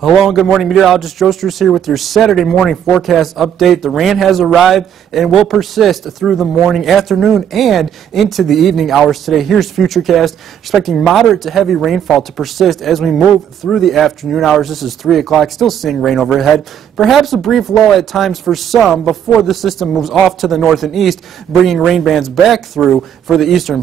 Hello and good morning. Meteorologist Joe Struess here with your Saturday morning forecast update. The rain has arrived and will persist through the morning, afternoon, and into the evening hours today. Here's Futurecast. Expecting moderate to heavy rainfall to persist as we move through the afternoon hours. This is 3 o'clock, still seeing rain overhead. Perhaps a brief lull at times for some before the system moves off to the north and east, bringing rain bands back through for the eastern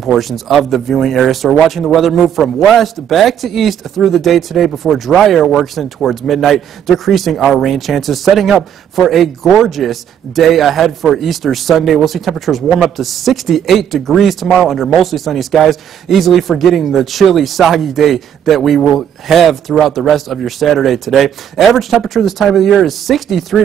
portions of the viewing area. So we're watching the weather move from west back to east through the day today before dry air works in towards midnight, decreasing our rain chances, setting up for a gorgeous day ahead for Easter Sunday. We'll see temperatures warm up to 68 degrees tomorrow under mostly sunny skies, easily forgetting the chilly, soggy day that we will have throughout the rest of your Saturday today. Average temperature this time of the year is 63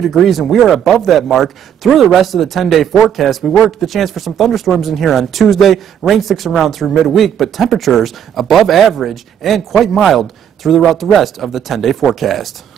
degrees, and we are above that mark through the rest of the 10-day forecast. We worked the chance for some thunderstorms in here on Tuesday. Rain sticks around through midweek, but temperatures above average and quite mild throughout the rest of the 10-day forecast podcast.